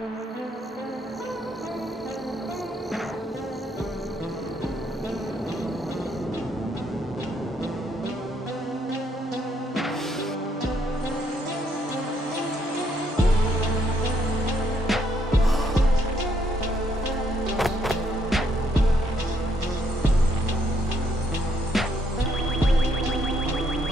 Mm-hmm.